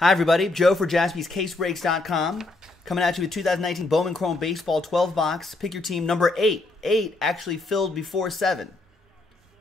Hi, everybody. Joe for jaspyscasebreaks.com. Coming at you with 2019 Bowman Chrome Baseball 12 box. Pick your team number 8. 8 actually filled before 7.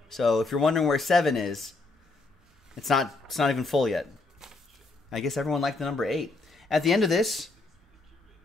So if you're wondering where 7 is, it's not it's not even full yet. I guess everyone liked the number 8. At the end of this,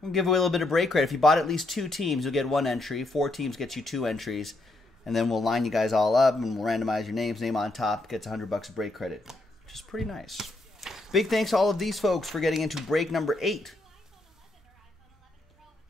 we'll give away a little bit of break credit. If you bought at least two teams, you'll get one entry. Four teams gets you two entries. And then we'll line you guys all up and we'll randomize your names. Name on top gets 100 bucks of break credit, which is pretty nice. Big thanks to all of these folks for getting into break number eight.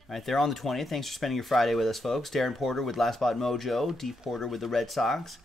All right, they're on the 20th. Thanks for spending your Friday with us, folks. Darren Porter with Last Spot Mojo, D Porter with the Red Sox,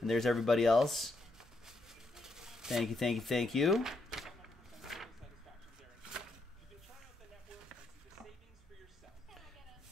and there's everybody else. Thank you, thank you, thank you.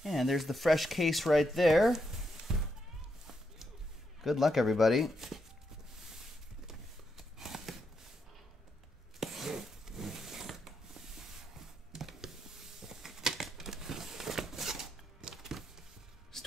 And there's the fresh case right there. Good luck, everybody.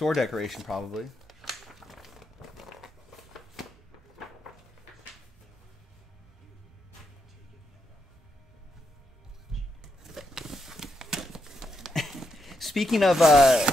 Store decoration, probably. Speaking of uh,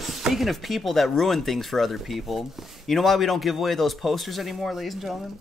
speaking of people that ruin things for other people, you know why we don't give away those posters anymore, ladies and gentlemen?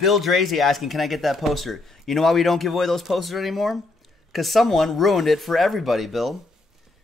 Bill Drazy asking, "Can I get that poster?" You know why we don't give away those posters anymore? Because someone ruined it for everybody, Bill.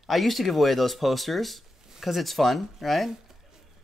I used to give away those posters because it's fun, right?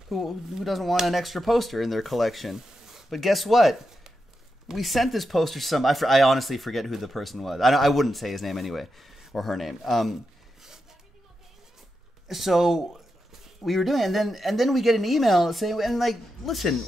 Who who doesn't want an extra poster in their collection? But guess what? We sent this poster some. I, I honestly forget who the person was. I, I wouldn't say his name anyway, or her name. Um, so we were doing, and then and then we get an email saying, and like, listen,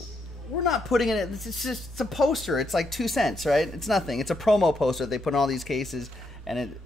we're not putting it. It's just it's a poster. It's like two cents, right? It's nothing. It's a promo poster they put in all these cases, and it,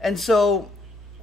and so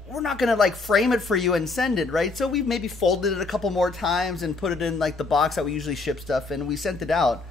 we're not gonna like frame it for you and send it, right? So we've maybe folded it a couple more times and put it in like the box that we usually ship stuff in. We sent it out,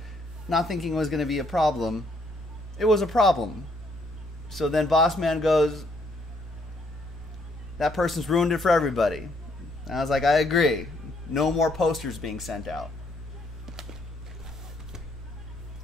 not thinking it was gonna be a problem. It was a problem. So then Boss Man goes, that person's ruined it for everybody. And I was like, I agree. No more posters being sent out.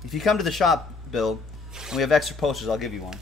If you come to the shop, Bill, and we have extra posters, I'll give you one.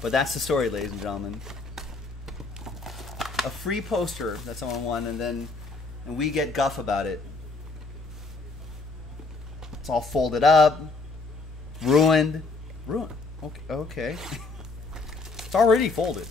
But that's the story, ladies and gentlemen. A free poster that someone won, and then and we get guff about it. It's all folded up, ruined, ruined. Okay, okay. it's already folded.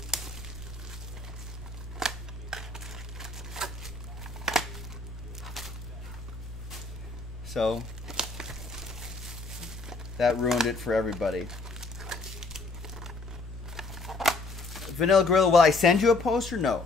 So that ruined it for everybody. Vanilla Gorilla, will I send you a poster? No.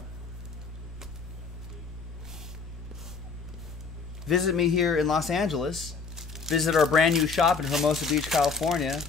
Visit me here in Los Angeles. Visit our brand new shop in Hermosa Beach, California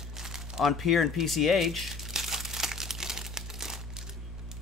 on Pier and PCH.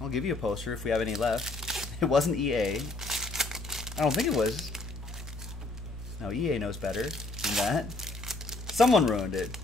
I'll give you a poster if we have any left. It wasn't EA. I don't think it was. No, EA knows better than that. Someone ruined it.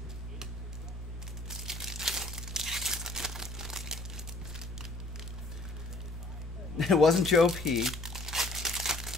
It wasn't Joe P.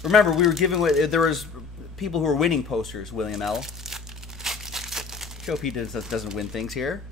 Remember, we were giving away. There was people who were winning posters. William L. Joe P does, doesn't win things here.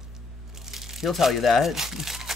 He'll tell you that.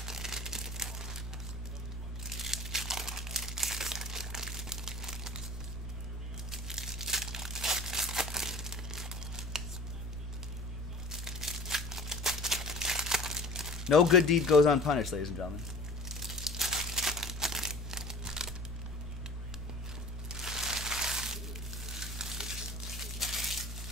No good deed goes unpunished, ladies and gentlemen.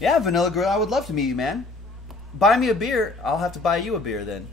Yeah, Vanilla Grill, I would love to meet you, man. Buy me a beer. I'll have to buy you a beer then.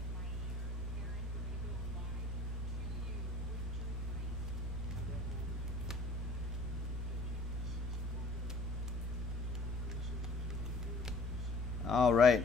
All right.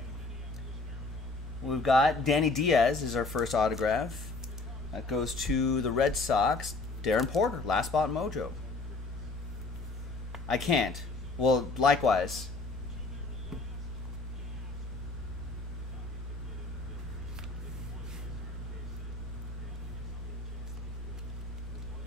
We've got Danny Diaz is our first autograph. That goes to the Red Sox. Darren Porter, last spot mojo. I can't. Well, likewise.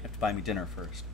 Have to buy me dinner first.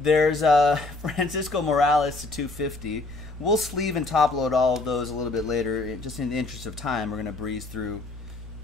There's uh, Francisco Morales to 250. We'll sleeve and top load all of those a little bit later. Just in the interest of time, we're gonna breeze through,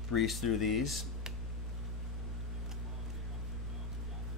breeze through these.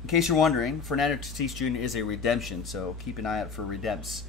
In case you're wondering, Fernando Tatis Jr. is a redemption, so keep an eye out for redempts.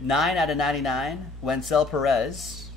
9 out of 99, Wenceel Perez.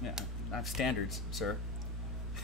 Yeah, not standards, sir.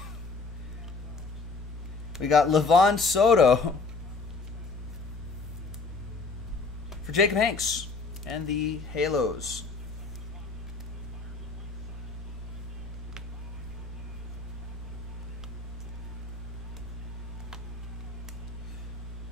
we got Livan Soto for Jacob Hanks and the Halos.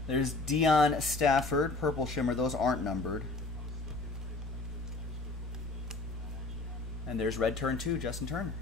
There's Deon Stafford, Purple Shimmer. Those aren't numbered. And there's Red Turn 2, Justin Turner.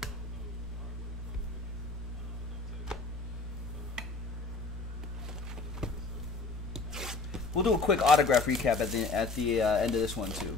We'll do a quick autograph recap at the at the uh, end of this one too.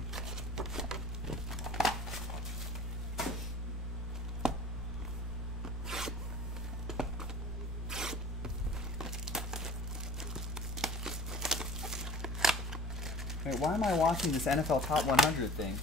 Wait, why am I watching this NFL Top 100 thing?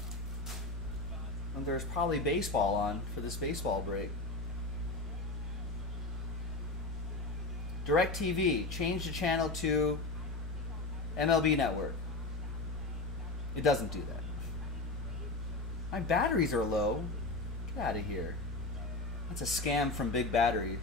And there's probably baseball on for this baseball break. DirecTV, change the channel to MLB Network. It doesn't do that. My batteries are low. Get out of here. That's a scam from Big Battery.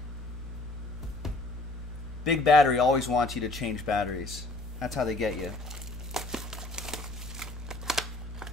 Big Battery always wants you to change batteries. That's how they get you.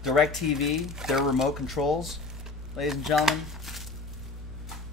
DirecTV, their remote controls, ladies and gentlemen,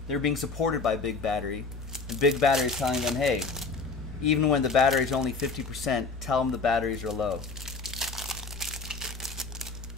they're being supported by Big Battery. And Big Battery is telling them, hey, even when the battery is only 50%, tell them the batteries are low.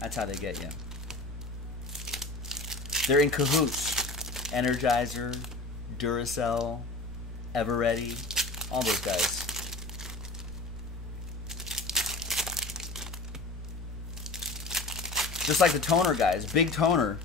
That's how they get you. They're in cahoots. Energizer, Duracell, Eveready, all those guys. Just like the toner guys, big toner.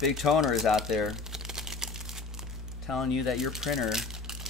Big toner is out there telling you that your printer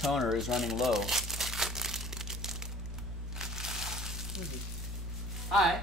toner is running low. Mm-hmm. Hi.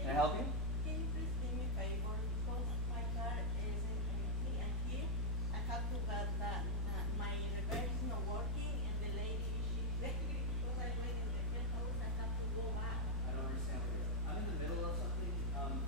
Can I help you please do me a favor? Because my car is empty and here I have to get that uh, my reverse is not working and the lady she's angry because I went in the first house I have to go back. I don't understand what you're. I'm in the middle of something. Um,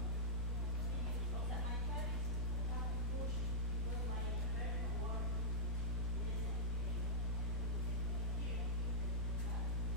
So my car is uh, pushed because my reverse not working.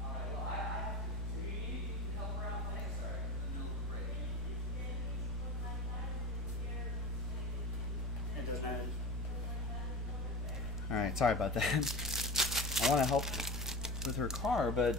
all right. Well, I, I have to. Do you need help around? Hey, sorry. I'm in the middle of a break. It doesn't matter. All right. Sorry about that. I want to help with her car, but.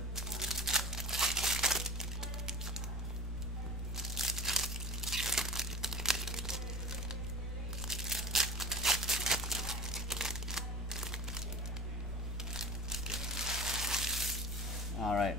All right.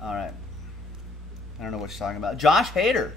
All right. I don't know what she's talking about. Josh Hader,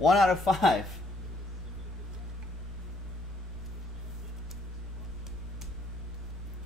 one out of five.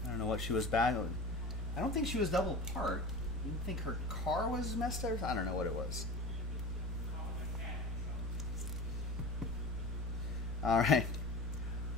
I don't know what she was battling. I don't think she was double parked. I didn't think her car was messed up. I don't know what it was. All right.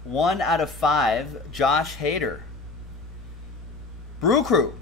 One out of five, Josh Hader. Brew Crew.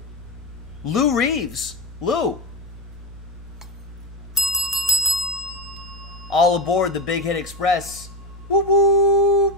Lou Reeves. Lou. All aboard the Big Hit Express. Woo woo.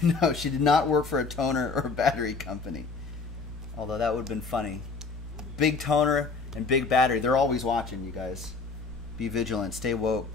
no, she did not work for a toner or battery company. Although that would have been funny. Big toner and big battery. They're always watching, you guys. Be vigilant. Stay woke.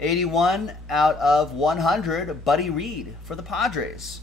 81 out of 100, Buddy Reed for the Padres.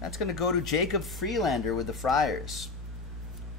That's going to go to Jacob Freelander with the Friars.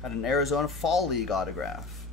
Had an Arizona Fall League autograph.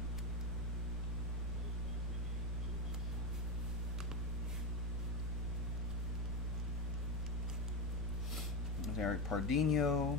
Eric Pardinho.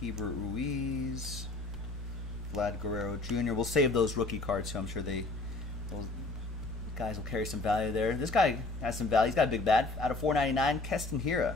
Keibert Ruiz. Vlad Guerrero Jr. We'll save those rookie cards, so I'm sure they guys will carry some value there. This guy has some value. He's got a big bat out of 499. Keston Hiura.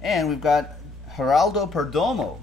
And we've got Geraldo Perdomo.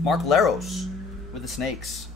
Mark Leros with the Snakes.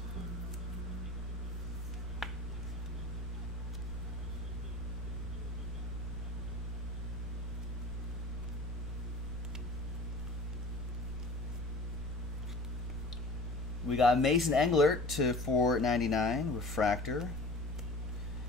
We got Mason Englert to 4.99 refractor.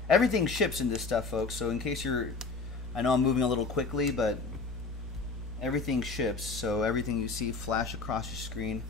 Everything ships in this stuff, folks. So in case you're, I know I'm moving a little quickly, but everything ships. So everything you see flash across your screen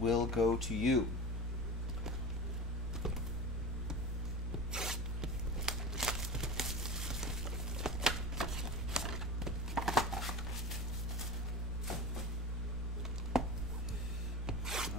will go to you.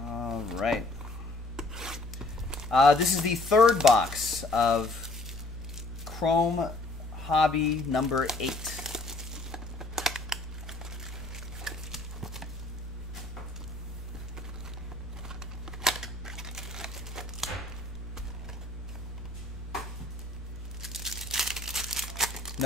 All right. Uh, this is the third box of Chrome Hobby number eight.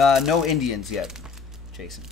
Uh, no Indians yet, Jason.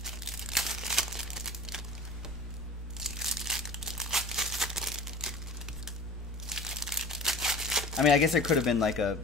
I mean, I guess there could have been like a,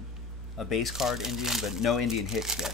a base card Indian, but no Indian hits yet.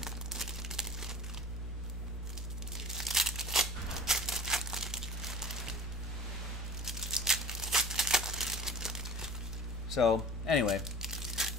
So, anyway,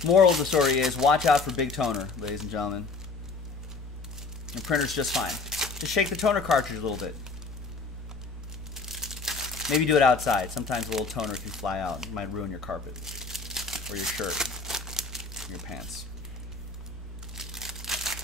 moral of the story is watch out for Big Toner, ladies and gentlemen. Your printer's just fine. Just shake the toner cartridge a little bit. Maybe do it outside. Sometimes a little toner can fly out. It might ruin your carpet or your shirt, or your pants.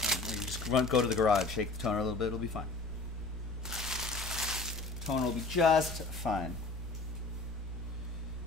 Um, you just run, go to the garage, shake the toner a little bit, it'll be fine. Toner will be just fine.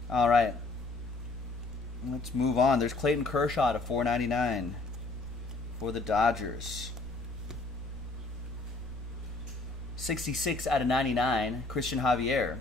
All right. Let's move on. There's Clayton Kershaw to 4.99 for the Dodgers. 66 out of 99, Cristian Javier.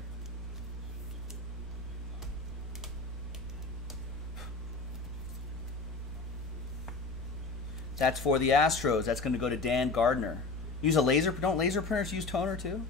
That's for the Astros. That's going to go to Dan Gardner. Use a laser. Don't laser printers use toner too?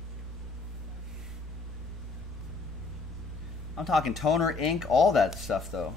I'm talking toner, ink, all that stuff though.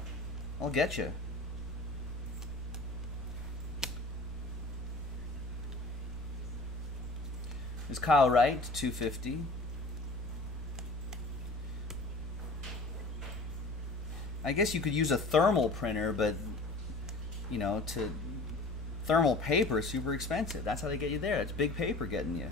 I'll get you. Is Kyle Wright, 250. I guess you could use a thermal printer, but you know, to thermal paper is super expensive. That's how they get you there. It's big paper getting you.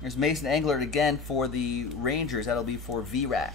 There's Mason Englert again for the Rangers. That'll be for VRAC.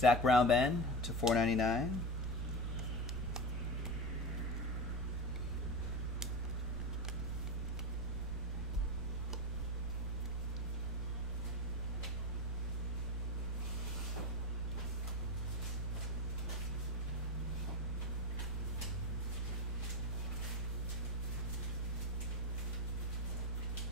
Zach Brown Ben to 499.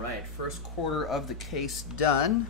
Right, first quarter of the case done.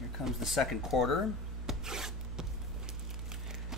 Here comes the second quarter.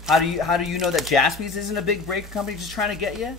How do you how do you know that Jaspys isn't a big breaker company just trying to get you?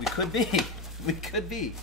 We could be. We could be.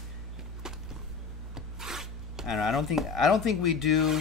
I don't know. I don't think I don't think we do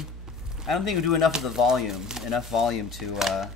I don't think we do enough of the volume, enough volume to uh,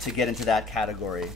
to get into that category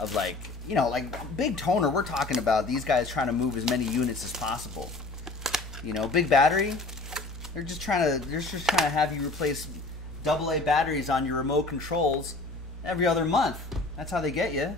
of like you know like big toner. We're talking about these guys trying to move as many units as possible. You know, big battery. They're just trying to they're just trying to have you replace double A batteries on your remote controls every other month. That's how they get you.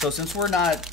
So since we're not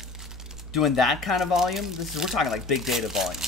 doing that kind of volume, this is we're talking like big data volume,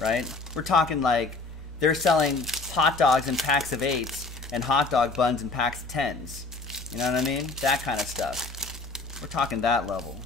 right? We're talking like they're selling hot dogs in packs of eights and hot dog buns in packs of tens. You know what I mean? That kind of stuff. We're talking that level.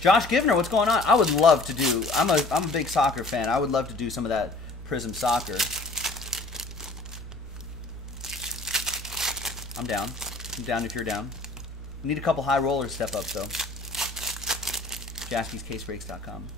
Josh Givner, what's going on? I would love to do. I'm a I'm a big soccer fan. I would love to do some of that Prizm soccer. I'm down. I'm down if you're down. We need a couple high rollers step up though. JaspysCaseBreaks.com.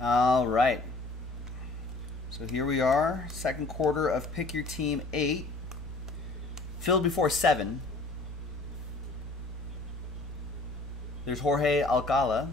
All right. So here we are, second quarter of Pick Your Team 8. Filled before 7. There's Jorge Alcala.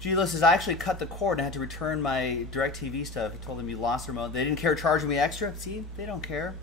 Gilo says, I actually cut the cord and had to return my DirecTV stuff. I told them you lost the remote. They didn't care charging me extra. See, they don't care.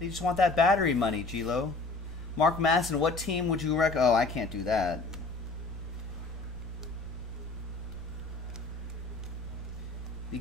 They just want that battery money, Gilo. Mark Masson, what team would you recommend? Oh, I can't do that.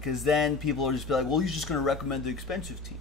Because then people will just be like, well, he's just going to recommend the expensive team.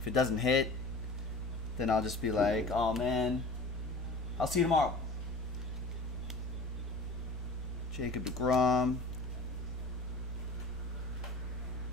If it doesn't hit, then I'll just be like, oh man, I'll see you tomorrow. Jacob DeGrom.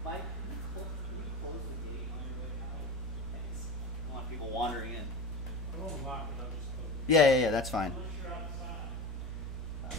Mike, can you close, can you close the gate on your way out? Thanks. I don't want people wandering in. Oh, yeah, yeah, yeah, that's fine.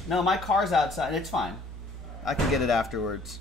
No, my car's outside. It's fine. I can get it afterwards.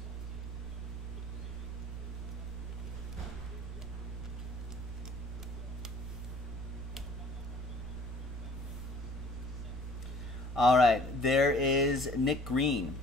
All right, there is Nick Green.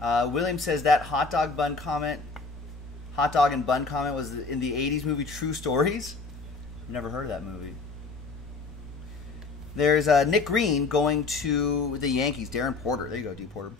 Uh, William says that hot dog bun comment, hot dog and bun comment was in the 80s movie True Stories. Never heard of that movie. There's uh, Nick Green going to the Yankees. Darren Porter. There you go, D Porter.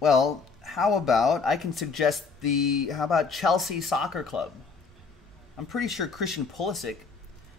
Well, how about I can suggest the how about Chelsea Soccer Club? I'm pretty sure Christian Pulisic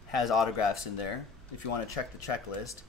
has autographs in there. If you want to check the checklist.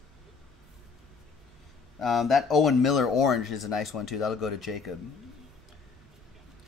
Um, that Owen Miller orange is a nice one too. That'll go to Jacob.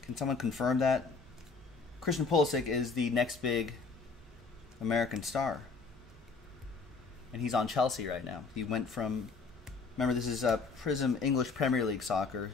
Can someone confirm that? Christian Pulisic is the next big American star. And he's on Chelsea right now. He went from, remember, this is a Prizm English Premier League soccer,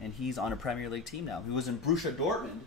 and he's on a Premier League team now. He was in Borussia Dortmund.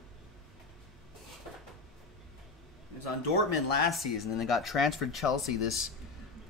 He was on Dortmund last season, and then got transferred to Chelsea this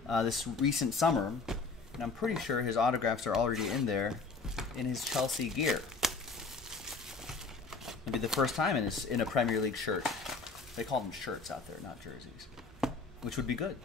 uh, this recent summer. And I'm pretty sure his autographs are already in there in his Chelsea gear. It'll be the first time in his in a Premier League shirt. They call them shirts out there, not jerseys, which would be good.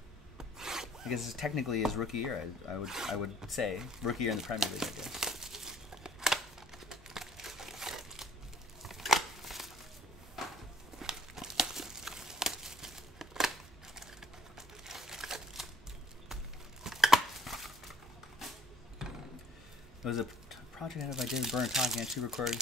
Because it's technically his rookie year, I, I would I would say rookie year in the Premier League, I guess. It was a project headed by David Byrne talking at True Recording.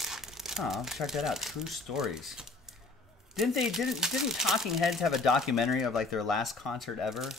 Huh, check that out. True Stories. Didn't they didn't didn't Talking Heads have a documentary of like their last concert ever?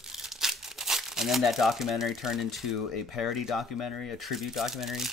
And then that documentary turned into a parody documentary, a tribute documentary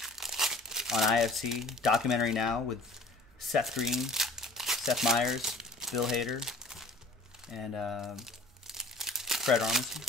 on IFC. Documentary now with Seth Green, Seth Meyers, Bill Hader, and um, Fred Armisen,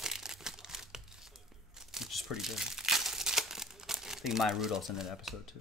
which is pretty good. I think Maya Rudolph's in that episode too.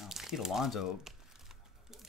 Oh, Pete Alonso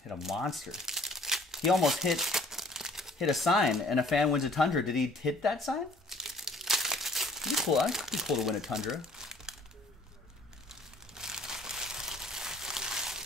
hit a monster. He almost hit hit a sign, and a fan wins a Tundra. Did he hit that sign? Be cool. It'd be cool to win a Tundra.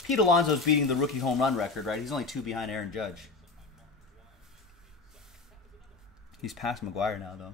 Pete Alonso's beating the rookie home run record, right? He's only two behind Aaron Judge. He's past McGwire now, though.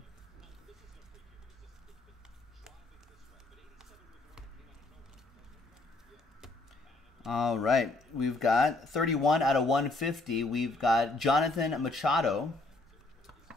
All right, we've got 31 out of 150. We've got Jonathan Machado,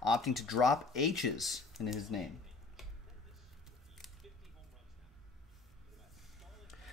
opting to drop H's in his name.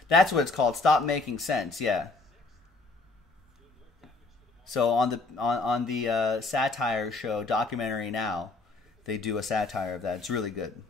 That's what it's called. Stop making sense. Yeah. So on the on, on the uh, satire show documentary now, they do a satire of that. It's really good.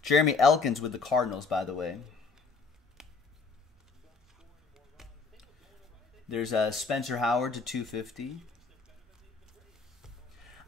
Jeremy Elkins with the Cardinals, by the way. There's uh, Spencer Howard to 250.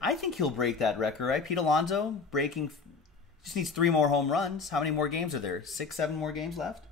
I think he'll break that record, right? Pete Alonso breaking, just needs three more home runs. How many more games are there? Six, seven more games left?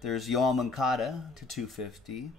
There's Yoel Moncada to 250.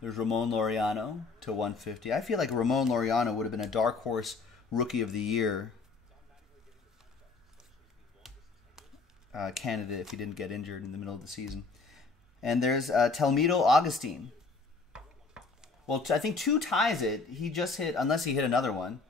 There's Ramon Laureano to 150. I feel like Ramon Laureano would have been a dark horse rookie of the year uh, candidate if he didn't get injured in the middle of the season. And there's uh, Telmito Agustin. Well, t- I think two ties it. He just hit, unless he hit another one.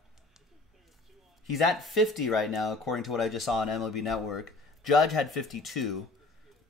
He's at 50 right now, according to what I just saw on MLB Network. Judge had 52.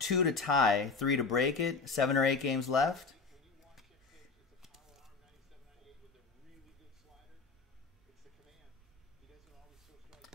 Two to tie, three to break it, seven or eight games left.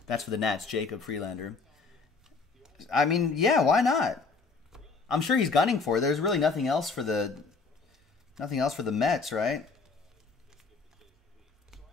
That's for the Nats, Jacob Freelander. I mean, yeah, why not? I'm sure he's gunning for it. There's really nothing else for the nothing else for the Mets, right?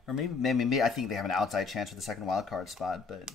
Or maybe, maybe, maybe I think they have an outside chance for the second wild card spot, but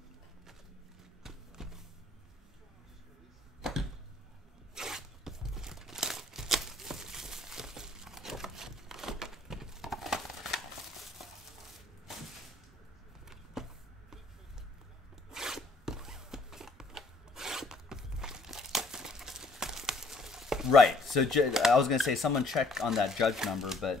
Right. So I was gonna say someone checked on that Judge number, but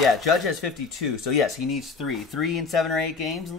yeah, Judge has 52. So yes, he needs three, three in seven or eight games.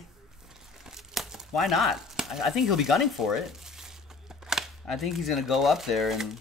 Why not? I, I think he'll be gunning for it. I think he's gonna go up there and.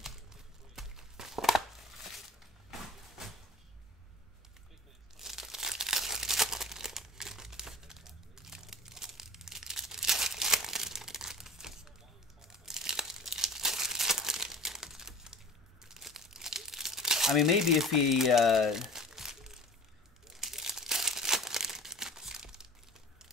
Mean, maybe if he. Uh,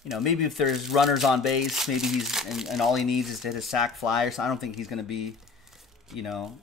you know, maybe if there's runners on base, maybe he's and, and all he needs is to hit a sac fly. So I don't think he's going to be, you know,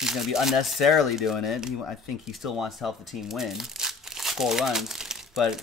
he's going to be unnecessarily doing it. He, I think he still wants to help the team win, score runs. But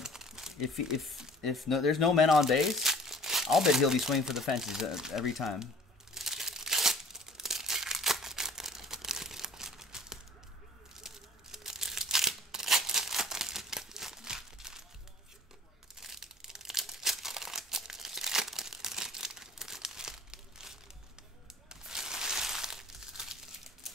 if if if no, there's no men on base, I'll bet he'll be swinging for the fences uh, every time.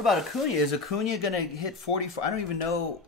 What about Acuna? Is Acuna going to hit 44? I don't even know.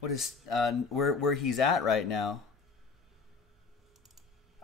What is uh, where where he's at right now?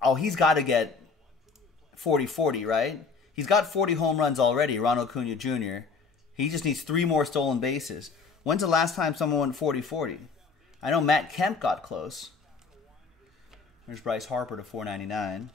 Oh, he's got to get 40-40, right? He's got 40 home runs already, Ronald Acuna Jr. He just needs three more stolen bases. When's the last time someone went 40-40? I know Matt Kemp got close. There's Bryce Harper to 499.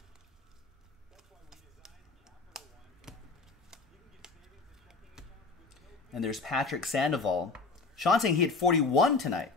And there's Patrick Sandoval. Sean saying he had 41 tonight.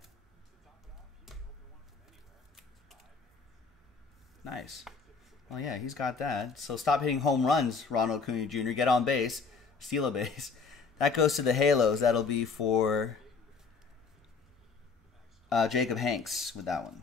Nice. Well, yeah, he's got that. So stop hitting home runs, Ronald Acuna Jr. Get on base, steal a base. That goes to the Halos. That'll be for uh, Jacob Hanks with that one.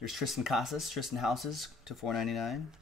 There's Triston Casas, Tristan Houses to 499.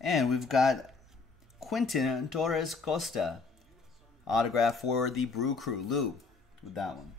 And we've got Quintin Torres Costa, autograph for the Brew Crew, Lou, with that one.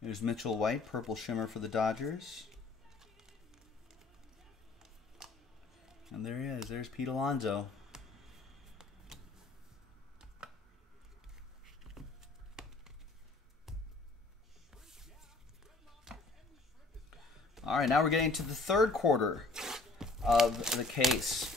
There's Mitchell White, purple shimmer for the Dodgers. And there he is. There's Pete Alonso. All right, now we're getting to the third quarter of the case.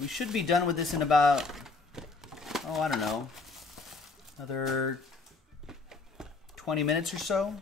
We should be done with this in about, oh, I don't know, another 20 minutes or so.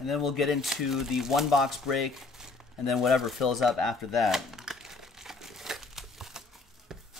And then we'll get into the one box break and then whatever fills up after that.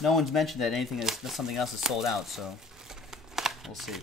No one's mentioned that anything is that something else is sold out, so we'll see.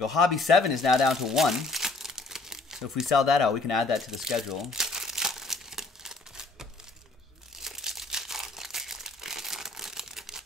Go. Hobby 7 is now down to 1. So if we sell that out, we can add that to the schedule.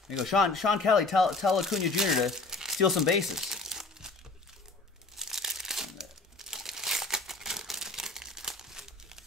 There you go. Sean, Sean Kelly, tell, tell Acuna Jr. to steal some bases.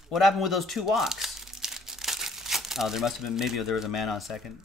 What happened with those two walks? Oh, there must have been, maybe there was a man on second.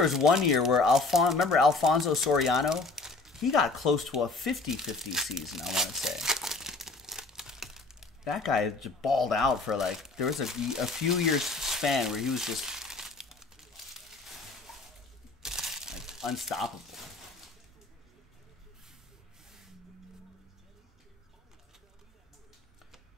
There was one year where Alfon remember Alfonso Soriano? He got close to a 50-50 season, I want to say. That guy just balled out for like there was a, a few years span where he was just like unstoppable.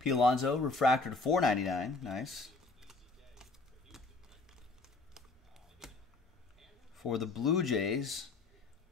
P. Alonso refractor to 499. Nice. For the Blue Jays.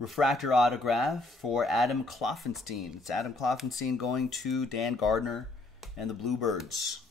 Refractor autograph for Adam Kloffenstein. It's Adam Kloffenstein going to Dan Gardner and the Bluebirds.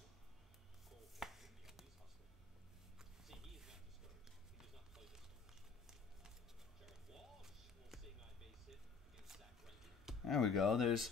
There we go. There's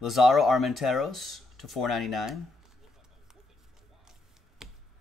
Lazaro Armenteros to 499.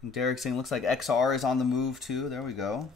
And Derek saying looks like XR is on the move too. There we go.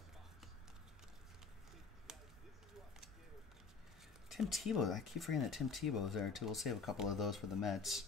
Tim Tebow. I keep forgetting that Tim Tebow is there too. We'll save a couple of those for the Mets.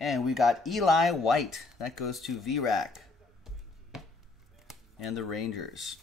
And we got Eli White. That goes to VRAC. And the Rangers.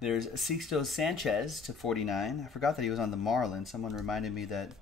There's Sixto Sanchez to 49. I forgot that he was on the Marlins. Someone reminded me that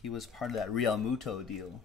he was part of that Realmuto deal.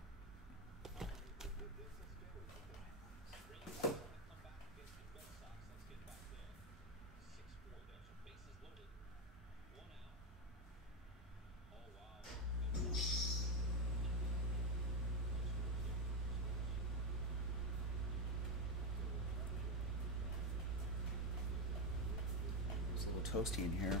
It's a little toasty in here.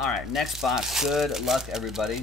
All right, next box. Good luck, everybody.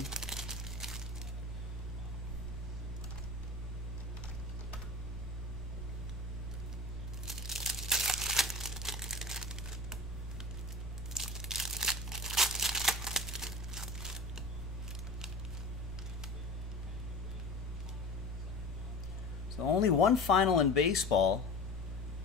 So only one final in baseball.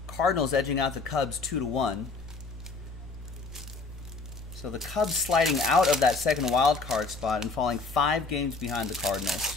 Cardinals edging out the Cubs two to one. So the Cubs sliding out of that second wild card spot and falling five games behind the Cardinals.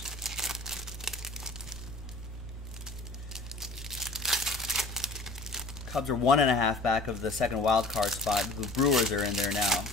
Cubs are one and a half back of the second wild card spot. The Brewers are in there now.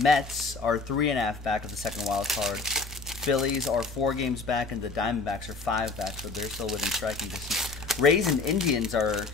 Mets are three and a half back of the second wild card. Phillies are four games back, and the Diamondbacks are five back, so they're still within striking distance. Rays and Indians are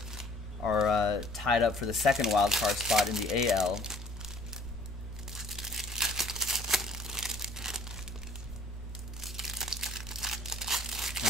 are uh, tied up for the second wild card spot in the AL.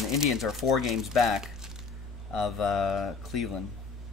And the Indians are four games back of uh, Cleveland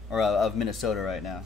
or uh, of Minnesota right now.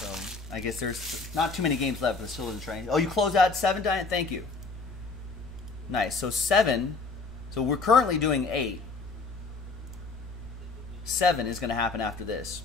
So I guess there's not too many games left, but still in trying. Oh, you close out seven, Diane. Thank you. Nice. So seven. So we're currently doing eight. Seven is going to happen after this.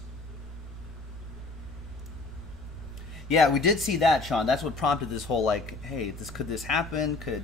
Yeah, we did see that, Sean. That's what prompted this whole like, hey, this could this happen? Could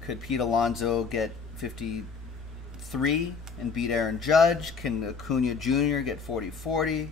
could Pete Alonso get 53 and beat Aaron Judge? Can Acuna Jr. get 40-40?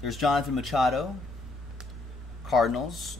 There's Jonathan Machado, Cardinals.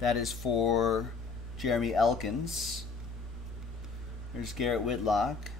That is for Jeremy Elkins. There's Garrett Whitlock.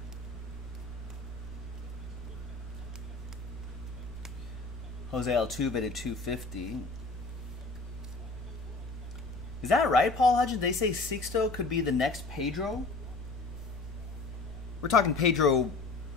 Jose Altuve at 250. Is that right, Paul Hudgens? They say Sixto could be the next Pedro? We're talking Pedro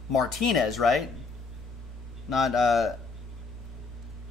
Martinez, right? Not uh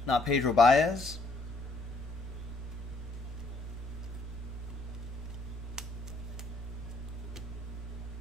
not Pedro Baez?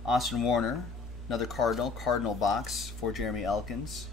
Austin Warner, another Cardinal, Cardinal box for Jeremy Elkins.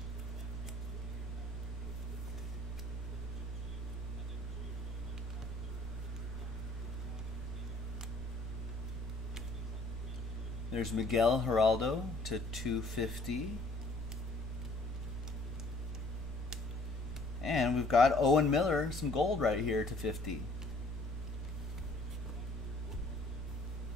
There's Miguel Geraldo to 250. And we've got Owen Miller, some gold right here to 50.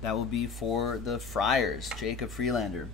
That will be for the Friars, Jacob Freelander.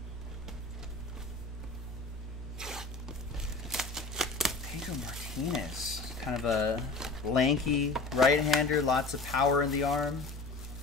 Pedro Martinez, kind of a lanky right-hander, lots of power in the arm,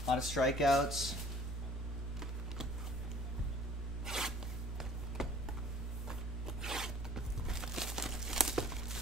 a lot of strikeouts.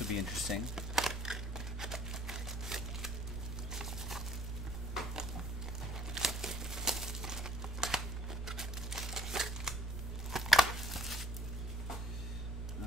Be interesting.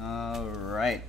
All right.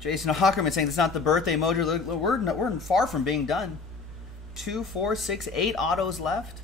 Jason Hockerman saying it's not the birthday mojo. We're, we're far from being done. Two, four, six, eight autos left.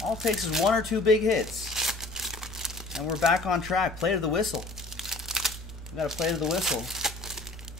All takes is one or two big hits. And we're back on track. Play to the whistle. We gotta play to the whistle.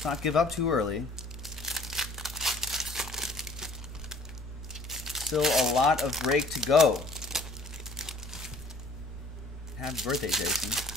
Not give up too early. Still a lot of break to go. Happy birthday, Jason.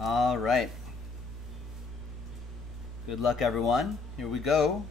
All right. Good luck, everyone. Here we go.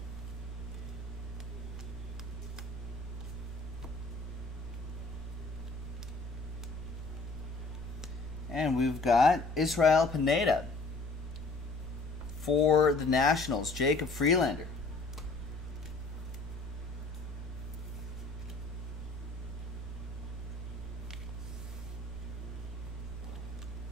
And we've got Israel Pineda for the Nationals, Jacob Freelander.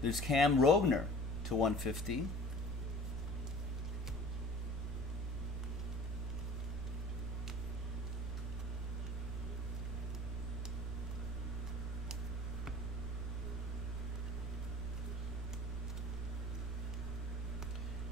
There's Cam Rogner to 150.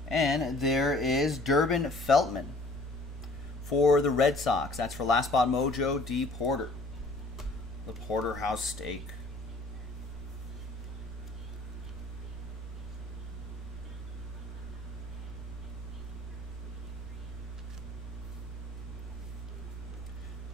And there is Durbin Feltman for the Red Sox. That's for Last Spot Mojo D. Porter. The Porterhouse Steak.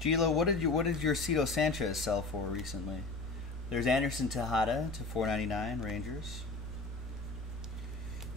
Gilo, what did you what did your Sixto Sanchez sell for recently? There's Anderson Tejeda to 499 Rangers.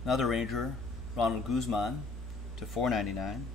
Another Ranger, Ronald Guzman to 499.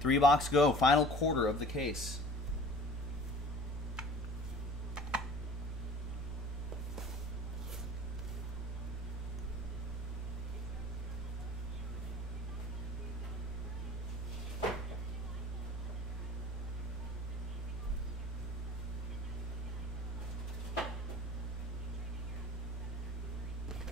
Three box go. Final quarter of the case.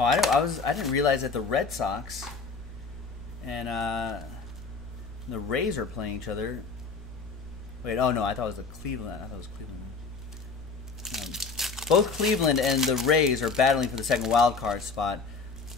Oh, I, I was I didn't realize that the Red Sox and uh, the Rays are playing each other. Wait, oh no, I thought it was the Cleveland. I thought it was Cleveland. Um, both Cleveland and the Rays are battling for the second wild card spot.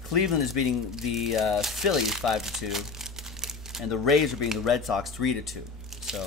Cleveland is beating the uh, Phillies five to two, and the Rays are beating the Red Sox three to two. So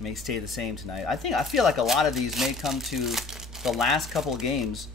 may stay the same tonight. I think I feel like a lot of these may come to the last couple games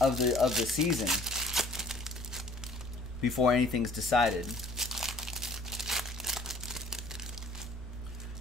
of the of the season before anything's decided.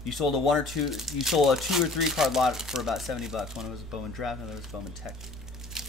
You sold a one or two. You sold a two or three card lot for about seventy bucks. One was Bowman Draft, another was Bowman Tech,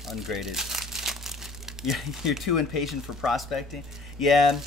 ungraded. Yeah, you're too impatient for prospecting. Yeah,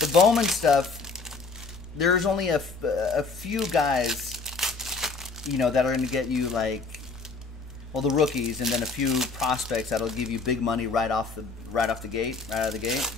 the Bowman stuff. There's only a, a few guys, you know, that are going to get you like well the rookies and then a few prospects that'll give you big money right off the right off the gate right out of the gate.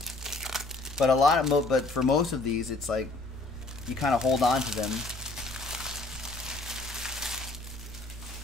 But a lot of mo- but for most of these it's like you kind of hold on to them.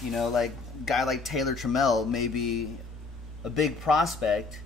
You know like guy like Taylor Trammell may be a big prospect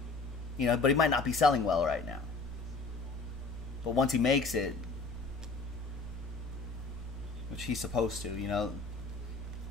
you know but he might not be selling well right now. But once he makes it which he's supposed to you know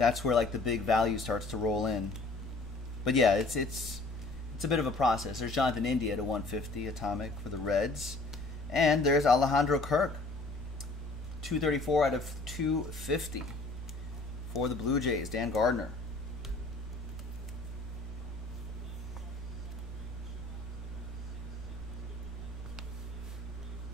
that's where like the big value starts to roll in. But yeah, it's it's it's a bit of a process. There's Jonathan India at 150 atomic for the Reds, and there's Alejandro Kirk, 234 out of 250 for the Blue Jays. Dan Gardner.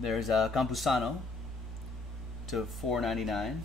There's uh, Campusano to 4.99.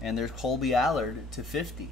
And there's Kolby Allard to 50.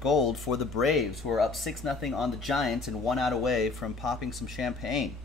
Gold for the Braves, who are up 6 0 on the Giants and one out away from popping some champagne.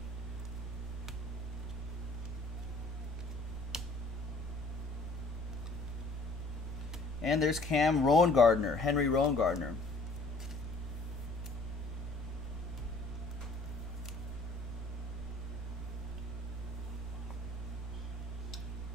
And there's Cam Roengardner, Henry Roengardner.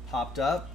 Popped up.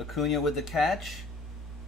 Acuna with the catch.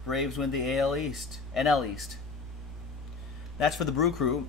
Braves win the AL East, NL East. That's for the Brew Crew.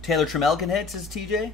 Taylor Trammell can hit, says TJ.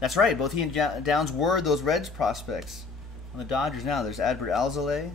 That's right. Both he and Downs were those Reds prospects. On the Dodgers now, there's Adbert Alzolay.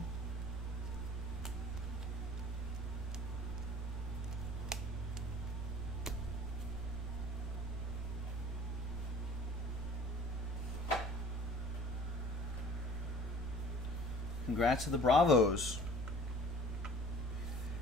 Congrats to the Bravos.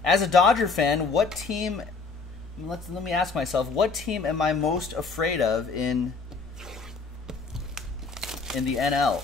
As a Dodger fan, what team? Let's let me ask myself, what team am I most afraid of in in the NL.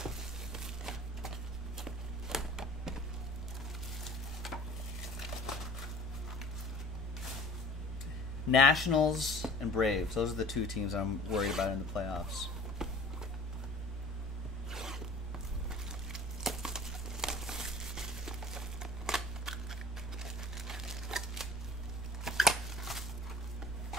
Nationals and Braves. Those are the two teams I'm worried about in the playoffs.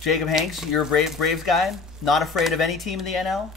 Jacob Hanks, you're a Brave, Braves guy? Not afraid of any team in the NL?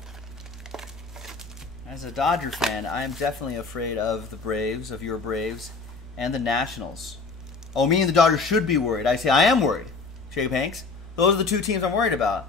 As a Dodger fan, I am definitely afraid of the Braves, of your Braves, and the Nationals. Oh, me and the Dodgers should be worried. I say I am worried. Jay Hanks. Those are the two teams I'm worried about.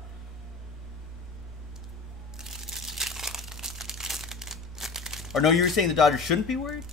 Or no, you were saying the Dodgers shouldn't be worried?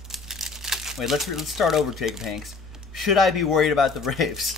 Wait, let's let's start over, Jacob Hanks. Should I be worried about the Braves?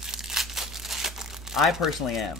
I personally am.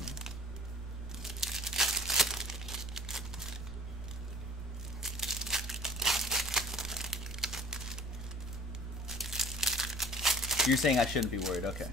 You're saying I shouldn't be worried. Okay.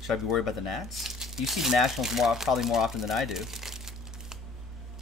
Should I be worried about the Nats? You see the Nationals more probably more often than I do.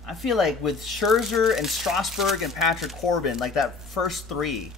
I feel like with Scherzer and Strasburg and Patrick Corbin, like that first three,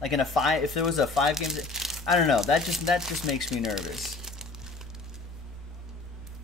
like in a five, if there was a five games, I don't know. That just that just makes me nervous.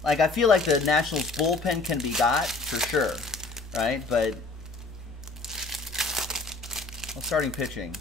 Like I feel like the Nationals bullpen can be got for sure, right? But well, starting pitching.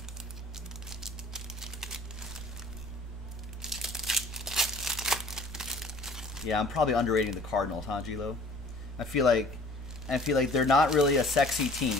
Yeah, I'm probably underrating the Cardinals, huh, Gilo? I feel like I feel like they're not really a sexy team.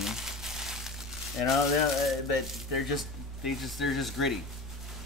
You know, they're, uh, but they're just they just they're just gritty.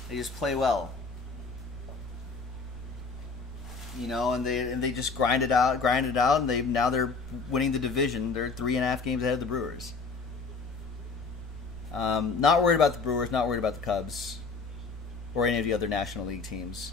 They just play well. You know, and they and they just grind it out, grind it out, and they now they're winning the division. They're three and a half games ahead of the Brewers. Um, not worried about the Brewers. Not worried about the Cubs, or any of the other National League teams.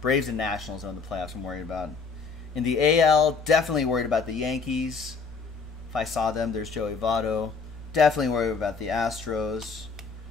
Braves and Nationals are in the playoffs. I'm worried about. In the AL, definitely worried about the Yankees. If I saw them, there's Joey Votto. Definitely worried about the Astros.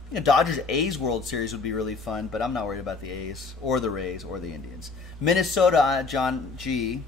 You know, Dodgers A's World Series would be really fun, but I'm not worried about the A's or the Rays or the Indians. Minnesota, uh, John G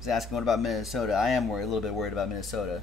is asking, what about Minnesota? I am worried, a little bit worried about Minnesota.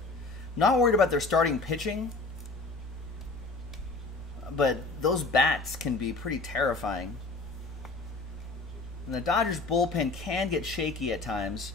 Not worried about their starting pitching, but those bats can be pretty terrifying. And the Dodgers bullpen can get shaky at times.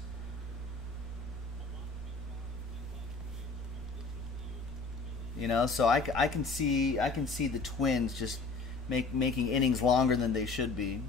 You know, so I, I can see I can see the Twins just make making innings longer than they should be.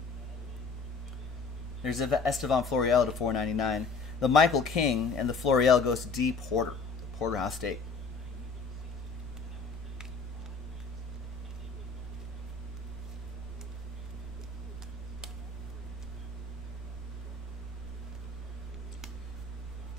There's Estevan Florial to 499. The Michael King and the Florial goes to D Porter, the Porterhouse State.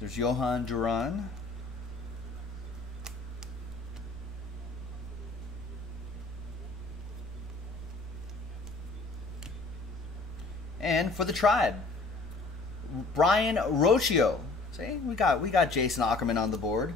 There's Jhoan Duran. And for the tribe, Brayan Rocchio. See, we got we got Jason Ackerman on the board.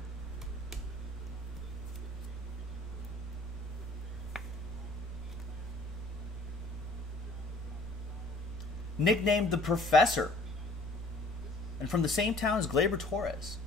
Nicknamed the Professor. And from the same town as Gleyber Torres.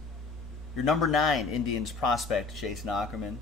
Your number nine Indians prospect, Jason Ackerman.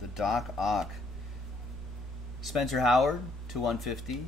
The Doc Ock. Spencer Howard to 150.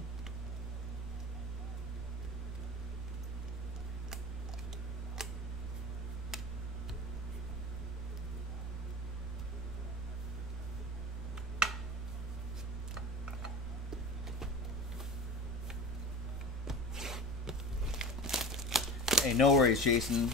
No worries, Jason.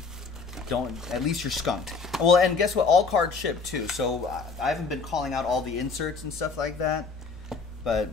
Don't. At least you're skunked. Well, and guess what? All cards ship too. So I haven't been calling out all the inserts and stuff like that, but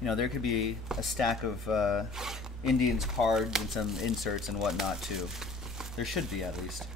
you know there could be a stack of uh, Indians cards and some inserts and whatnot too. There should be at least.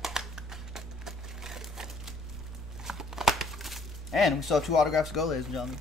And we still have two autographs to go, ladies and gentlemen.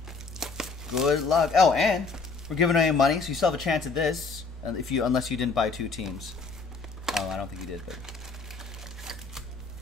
Good luck. Oh, and we're giving away money, so you still have a chance at this, uh, if you unless you didn't buy two teams. Oh, I don't think you did, but.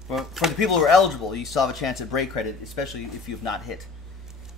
Well, for the people who are eligible, you still have a chance at break credit, especially if you have not hit.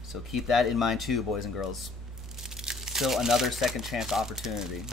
So keep that in mind too, boys and girls. Still another second chance opportunity.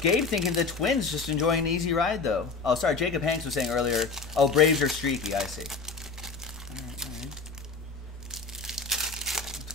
Gabe thinking the Twins just enjoying an easy ride though. Oh, sorry, Jacob Hanks was saying earlier. Oh, Braves are streaky. I see.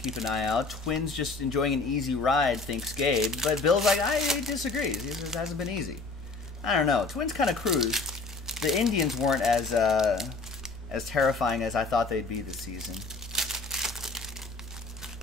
Keep an eye out. Twins just enjoying an easy ride, thinks Gabe. But Bill's like, I disagree. it hasn't been easy. I don't know. Twins kind of cruised. The Indians weren't as uh, as terrifying as I thought they'd be this season.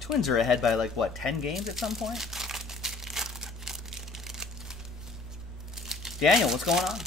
Twins are ahead by like what, 10 games at some point? Daniel, what's going on?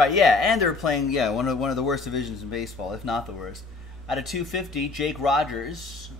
Right, yeah, and they're playing yeah one of one of the worst divisions in baseball, if not the worst. Out of 250, Jake Rogers,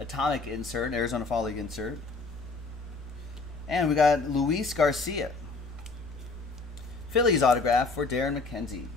Atomic insert, Arizona Fall League insert, and we got Luis Garcia, Phillies autograph for Darren McKenzie.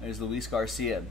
There's Luis Garcia.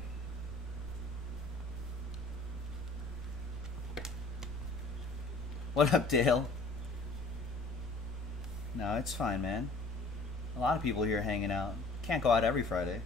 What up, Dale? No, it's fine, man. A lot of people here hanging out. Can't go out every Friday.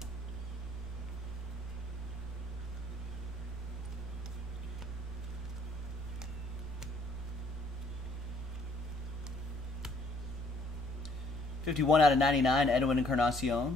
Fifty-one out of ninety-nine, Edwin Encarnacion.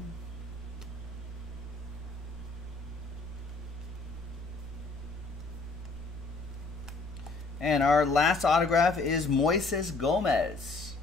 And our last autograph is Moises Gomez.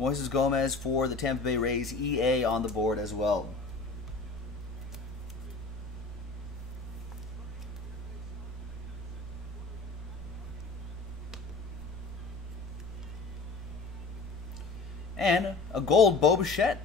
Moises Gomez for the Tampa Bay Rays EA on the board as well. And a gold Bo Bichette.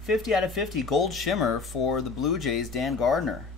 50 out of 50 gold shimmer for the Blue Jays, Dan Gardner.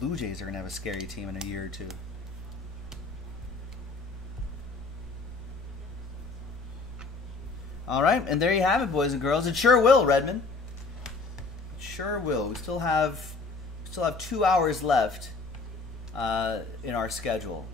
Blue Jays are going to have a scary team in a year or two. All right, and there you have it, boys and girls. It sure will, Redmond. It sure will. We still have we still have two hours left uh, in our schedule.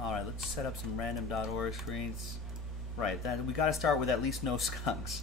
All right, let's set up some random.org screens. Right, then we got to start with at least no skunks.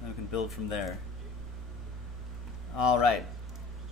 And we can build from there. All right.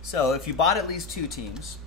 So if you bought at least two teams,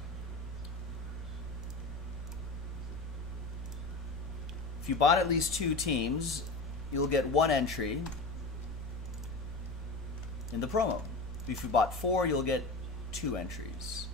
if you bought at least two teams, you'll get one entry in the promo. If you bought four, you'll get two entries.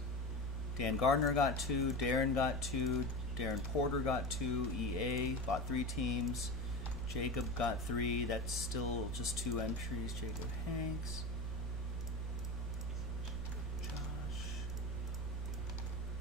Dan Gardner got two, Darren got two, Darren Porter got two, EA bought three teams. Jacob got three. That's still just two entries. Jacob Hanks. Josh.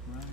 Ryan.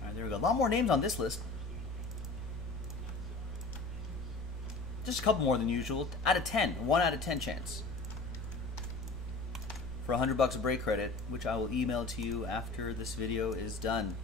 Alright, there we go. A lot more names on this list. Just a couple more than usual. Out of 10. 1 out of 10 chance. For 100 bucks of break credit, which I will email to you after this video is done.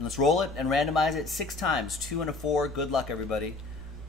Let's roll it and randomize it six times. Two and a four. Good luck, everybody.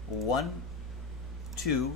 One, two,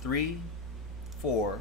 three, four,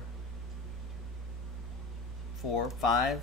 four, five,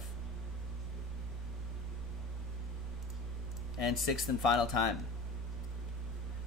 and sixth and final time.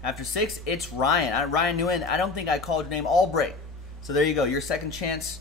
After six, it's Ryan. I, Ryan Nguyen. I don't think I called your name all break. So there you go. Your second chance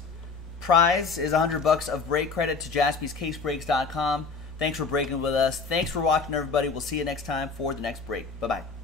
prize is 100 bucks of break credit to jaspyscasebreaks.com. Thanks for breaking with us. Thanks for watching, everybody. We'll see you next time for the next break. Bye bye.